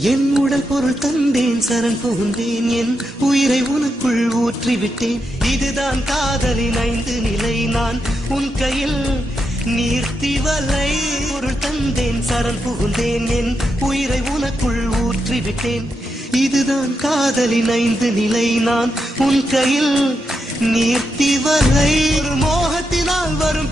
என் உடல் பொருள் தந்தேன் சரண் புகுந்தேன் என் உயிரை உனக்குள் ஊற்றிவிட்டேன். இதுதான் காதலின் ஐந்து நிலை. நான் உன் கையில் நீர்த்தி வலை. பொருள் தந்தேன் சரண் புகுந்தேன் என் உயிரை உனக்குள் ஊற்றிவிட்டேன். இதுதான் காதலின் ஐந்து நிலை. நான் உன் கையில் நீர்த்தி வலை. ஒரு மோகத்தினால் வரும்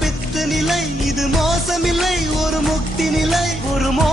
பித்து நிலை. இது மோசமில்லை ஒரு முக்தி நிலை. ஒரு மோ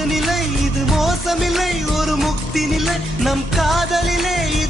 வரும் நிலை இது மோசமில்லை ஒரு முக்தி நிலை. நம் காதலிலே இது